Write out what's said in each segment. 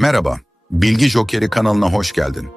Merhaba, Bilgi Jokeri kanalına hoş geldin.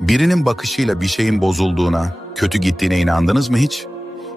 Birinin bakışıyla bir şeyin bozulduğuna, kötü gittiğine inandınız mı hiç?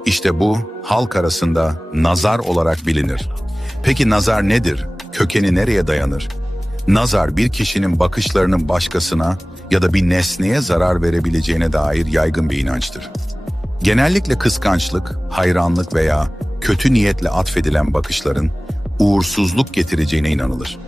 İşte bu halk arasında nazar olarak bilinir. Peki nazar nedir? Kökeni nereye dayanır? Nazar bir kişinin bakışlarının başkasına ya da bir nesneye zarar verebileceğine dair yaygın bir inançtır. Genellikle kıskançlık, hayranlık veya kötü niyetle atfedilen bakışların uğursuzluk getireceğine inanılır.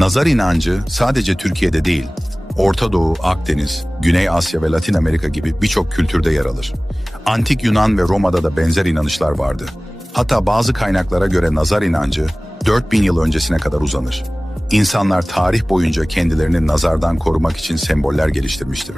Nazar inancı sadece Türkiye'de değil, Orta Doğu, Akdeniz, Güney Asya ve Latin Amerika gibi birçok kültürde yer alır. Antik Yunan ve Roma'da da benzer inanışlar vardı. Hatta bazı kaynaklara göre nazar inancı 4000 yıl öncesine kadar uzanır. İnsanlar tarih boyunca kendilerini nazardan korumak için semboller geliştirmiştir.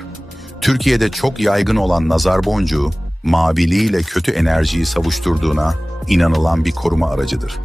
Türkiye'de çok yaygın olan nazar boncuğu, maviliğiyle kötü enerjiyi savuşturduğuna inanılan bir koruma aracıdır.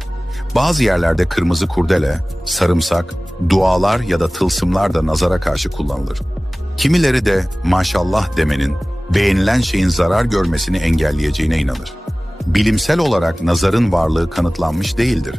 Bazı yerlerde kırmızı kurdele, sarımsak, dualar ya da tılsımlar da nazara karşı kullanılır. Kimileri de maşallah demenin beğenilen şeyin zarar görmesini engelleyeceğine inanır. Bilimsel olarak nazarın varlığı kanıtlanmış değildir.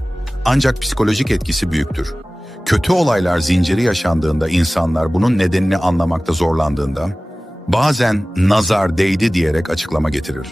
Ancak psikolojik etkisi büyüktür. Kötü olaylar zinciri yaşandığında insanlar bunun nedenini anlamakta zorlandığında bazen nazar değdi diyerek açıklama getirir.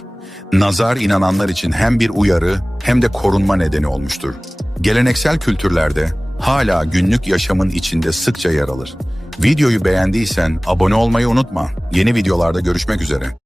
Nazar inananlar için hem bir uyarı hem de korunma nedeni olmuştur. Geleneksel kültürlerde hala günlük yaşamın içinde sıkça yer alır. Videoyu beğendiysen abone olmayı unutma. Yeni videolarda görüşmek üzere.